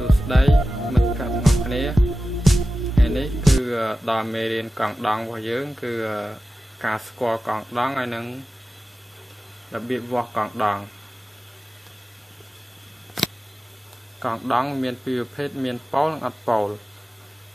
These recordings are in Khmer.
សួស្តីមិត្តភក្តិទាំងគ្នាថ្ងៃនេះគឺដល់មេរៀនកង់ដងរបស់យើង គឺការស្គាល់កង់ដងហើយនឹងរបៀបវាស់កង់ដងកង់ដងមានពីរប្រភេទមានប៉ូលនិងអត់ប៉ូល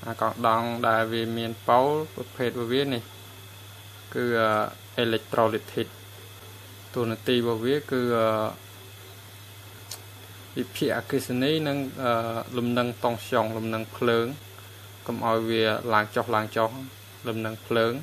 អាកង់ដងដែលវាមានប៉ូលប្រភេទរបស់វានេះ គឺ electrolytic តួនាទីរបស់វាគឺ វិភាគអគ្គិសនីនិងលំនឹងតង់ស្យុងលំនឹងភ្លើងកុំឲ្យវាឡើងចុះឡើងចុះលំនឹងភ្លើង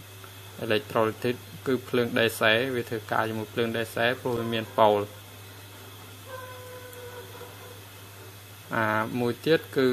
electrolytic គឺភ្លើង DC វាធ្វើការជាមួយភ្លើង DC ព្រោះវាមានប៉ូលអាមួយទៀតគឺ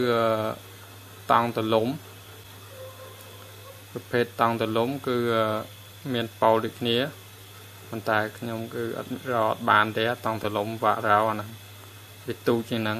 តង់ទលំប្រភេទតង់ទលំគឺមានប៉ូលដូចគ្នាប៉ុន្តែខ្ញុំគឺអត់រត់បានទេតង់ទលំវាក់រោអាហ្នឹង វាទូជាងហ្នឹង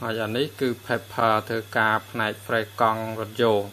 ហើយអានេះគឺ paper ធ្វើការផ្នែក frame កង់រថយន្ត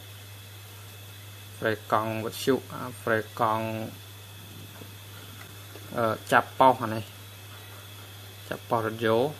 frame កង់វិទ្យុ frame កង់អឺចាប់ប៉ោះអានេះចាប់ប៉ោះរថយន្ត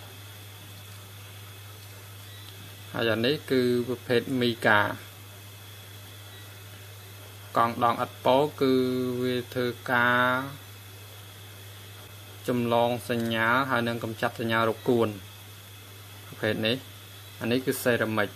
ហើយអានេះគឺប្រភេទមីកាកង់ដងអត់ប៉ោគឺវាធ្វើការ ចម្លងសញ្ញាហើយនឹងកម្ចាត់សញ្ញារកួនប្រភេទនេះអានេះគឺសេរ៉ាមិច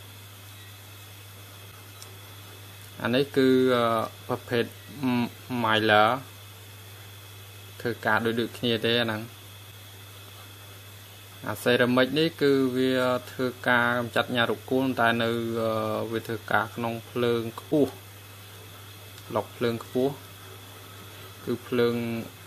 អានេះគឺប្រភេទ mylar ធ្វើការដូចដូចគ្នាទេអាហ្នឹងអាសេរ៉ាមិចនេះគឺវាធ្វើការកម្ចាត់ញ៉ារកូលតែនៅវាធ្វើការក្នុងភ្លើងខ្ពស់ឡុកភ្លើងខ្ពស់ គឺភ្លើង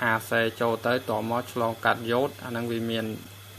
អាសេចូលទៅតមកឆ្លងកាត់យ៉ូតអាហ្នឹងវាមាន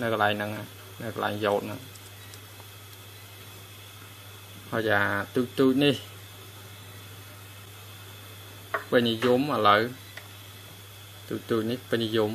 នៅកន្លែងហ្នឹងនៅកន្លែងយ៉ូតហ្នឹងហើយអាទូចទូចនេះពេញនិយមឥឡូវទូចទូចនេះពេញនិយម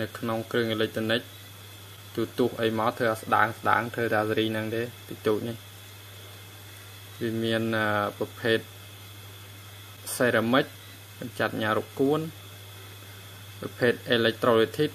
នៅក្នុងគ្រឿងអេឡិចត្រូនិកទូទុះអីមកធ្វើឲ្យស្ដាងស្ដាងធ្វើតែសេរីហ្នឹងទេទូចទូចនេះវាមានប្រភេទសេរ៉ាមិច បញ្ចាត់ញ៉ារកួនប្រភេទ electrolytic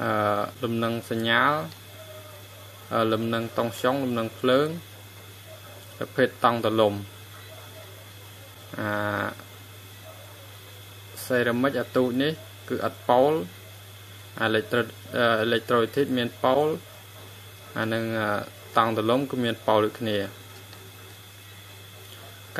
អឺលំនឹងសញ្ញាលលំនឹងតង់ស្យុងលំនឹងភ្លើងប្រភេទតង់ទលំអាសេរ៉ាមិចអាទូចនេះ គឺអត់ប៉ូល electro electrolytic មានប៉ូលអានឹងតង់ទលំគឺមានប៉ូលដូចគ្នា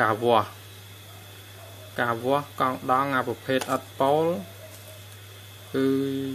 ការវាស់ ការវាស់កង់ដងអាប្រភេទអត់ប៉ូលគឺ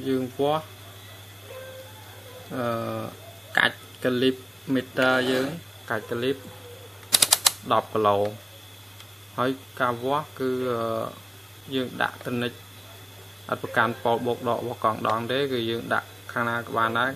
យើងវាស់អឺកាច់កលីបមីតឺយើងកាច់កលីប10គីឡូហើយការវាស់គឺយើងដាក់តនិចអត់ប្រកាន់ប៉ូលបូកដករបស់កង់ដងទេគឺយើងដាក់ខាងណាក៏បានដែរ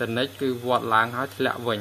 តនិចគឺវាត់ឡើងហើយធ្លាក់វិញ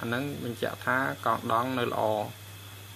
អាហ្នឹងបញ្ជាក់ថាកង់ដងនៅល្អ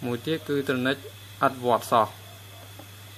មួយទៀតគឺតនិចអត់វាត់សោះ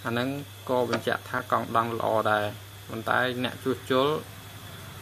អាហ្នឹងក៏បញ្ជាក់ថាកង់ដង់ល្អដែរប៉ុន្តែអ្នកជួសជុល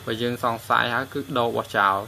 បើយើងសង្ស័យហើយគឺដោបោះចោល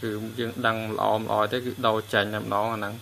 គឺយើងដឹងល្អល្អទេគឺដោចេញតែម្ដងអាហ្នឹង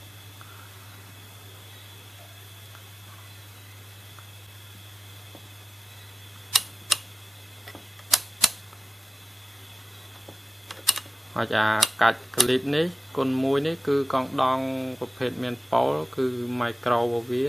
ហើយអាកាច់ក្លីបនេះគុណមួយនេះគឺកង់ដងប្រភេទមានប៉ូលគឺម៉ៃក្រូរបស់វា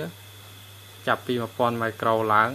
ចាប់ពី1000ម៉ៃក្រូឡើង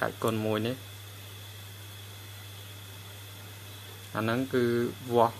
កាច់គុណមួយនេះអាហ្នឹងគឺវាស់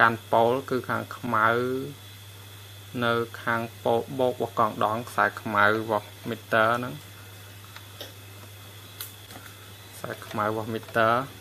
កាន់ប៉ូលគឺខាងខ្មៅនៅខាងប៉ូលបោករបស់កង់ដងខ្សែខ្មៅរបស់មីតឺហ្នឹងខ្សែខ្មៅរបស់មីតឺ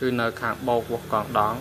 គឺនៅខាងបោករបស់កង់ដង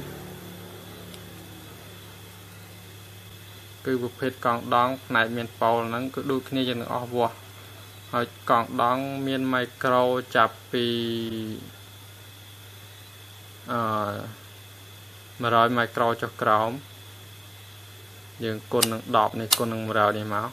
គឺប្រភេទកង់ដងផ្នែកមានប៉ូលហ្នឹងគឺដូចគ្នាយ៉ាងទាំងអស់វាស់ហើយកង់ដងមានមីក្រូចាប់ពីអឺ100មីក្រូចុះក្រោមយើងគុណនឹង10នេះគុណនឹង100នេះមក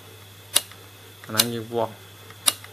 អាហ្នឹងយើងវាស់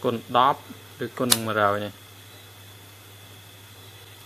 គុណ10ឬគុណនឹង100នេះ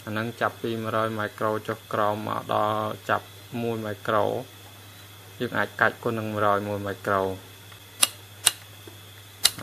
អាហ្នឹងចាប់ពី100មីក្រូចុះក្រោមមកដល់ចាប់1មីក្រូយើងអាចកាច់គុណនឹង101មីក្រូឥ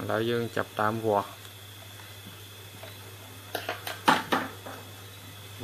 ឡូវយើងចាប់តាមវាស់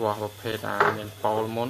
វាស់ប្រភេទអាមានប៉ូលមុន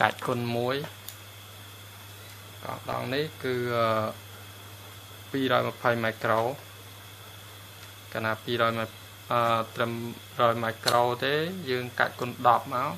កាច់គុណ1 កងដងនេះគឺ220មីក្រូកាលណា200មីអឺត្រឹម100មីក្រូទេ យើងកាច់គុណ10មក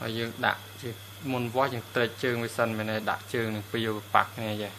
ហើយយើងដាក់ជាមុនវាស់យើងត្រេកជើងវាសិនមែនទេដាក់ជើងនឹងពីរប៉ះគ្នាចេះ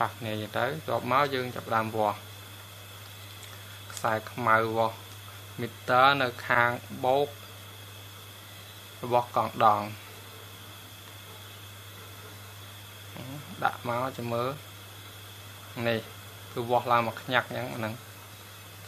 ប៉ះគ្នាចឹងទៅទប់មកយើងចាប់ដើមវាស់ខ្សែខ្មៅវាស់មីតឺនៅខាងបោករបស់កង់ដង ដាក់មកចាំមើលនេះគឺវាស់ឡើងមកខ្ញាក់អញ្ចឹងហ្នឹង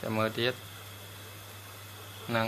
ចាំមើលទៀតហ្នឹង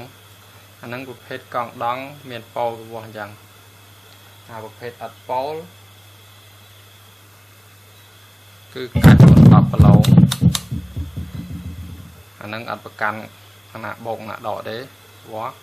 អាហ្នឹងប្រភេទកង់ដង មានប៉ូលវាស់អញ្ចឹងអាប្រភេទអត់ប៉ូលគឺកាច់10គីឡូអាហ្នឹងអត់ប្រកាន់ខណៈបោកណាដកទេវាស់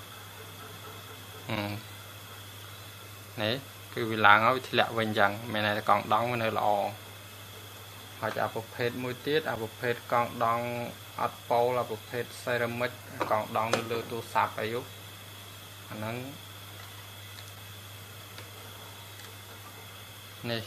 នេះ គឺវាឡើងហើយវាធ្លាក់វិញចឹងមានតែកង់ដង់វានៅល្អហើយអាប្រភេទមួយទៀតអាប្រភេទកង់ដង់អត់ប៉ូលអាប្រភេទសេរ៉ាមិចកង់ដង់នៅលើទូរស័ព្ទអីយុអាហ្នឹងនេះ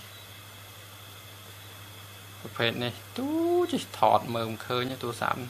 ប្រភេទនេះទូជិះថតមើលមិនឃើញទូរស័ព្ទ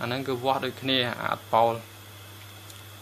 អាហ្នឹងគឺវាស់ដូចគ្នាអត់ប៉ូល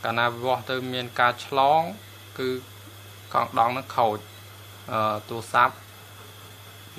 កាលណាវាស់ទៅមានការឆ្លង គឺ កង់ដងនឹងខូចអឺទូរស័ព្ទ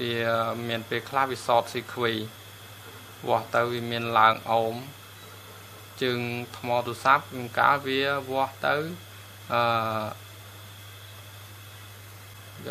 វាមានពេលខ្លះវាសតស៊ីខ្វីវាស់ទៅវាមានឡើងអោមជើងថ្មទូរស័ព្ទវាកាលវាវាស់ទៅអឺ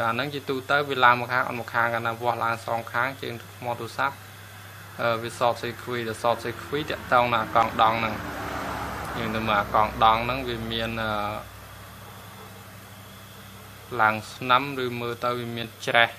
អាហ្នឹងជាទូទៅវាឡើងមកខាងអត់មកខាងកាលណាវាស់ឡើងសងខាងជើងថ្មទូរស័ព្ទអឺវាសតស៊ីខ្វីដល់សតស៊ីខ្វីតាក់តងនឹងកង់ដងហ្នឹងយើងទៅមើលកង់ដងហ្នឹងវាមានអឺ ឡើងស្នឹមឬមើលទៅវាមានច្រេះ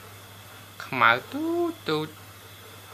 ខ្មៅទូចទូច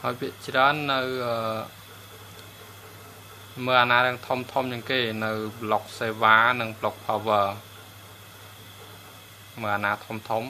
ហើយវាច្រើននៅមើលអាណារឿងធំធំជាងគេនៅ block Seva និង block Power មើលអាណាធំធំ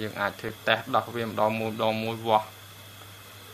យើងអាចធ្វើតេស្តដោះវាម្ដងមួយម្ដងមួយវាស់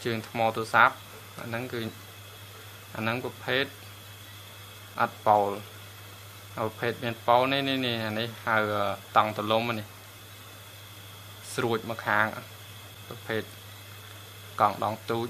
ជើងថ្មទូរស័ព្ទអាហ្នឹងគឺអាហ្នឹងប្រភេទអត់ប៉ូល ប្រភេទមានប៉ូលនេះនេះនេះអានេះហៅតង់ទលំនេះស្រួចមកខាងប្រភេទកង់ដងទូច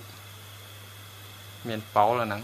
មានប៉ូលអាហ្នឹង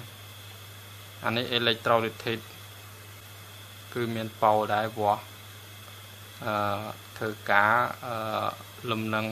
អានេះ electrolytic គឺមានប៉ូលដែរវាស់អឺធ្វើការអឺលំនឹង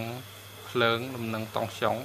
ភ្លើងលំនឹងតង់ខ្យង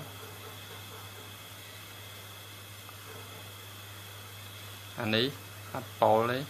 អានេះអត់ប៉ូលនេះ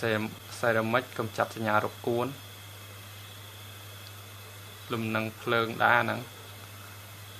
សេរ៉ាមិចកំចាត់សញ្ញារកួនលំនឹងភ្លើងដែរហ្នឹង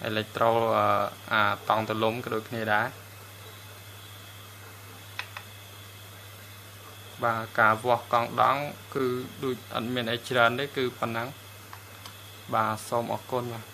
អេឡិចត្រូលអាតង់ទលំក៏ដូចគ្នាដែរបាទការវាស់កង់ដង់គឺដូចអត់មានអីច្រើនទេគឺប៉ុណ្ណឹងបាទសូមអរគុណបាទ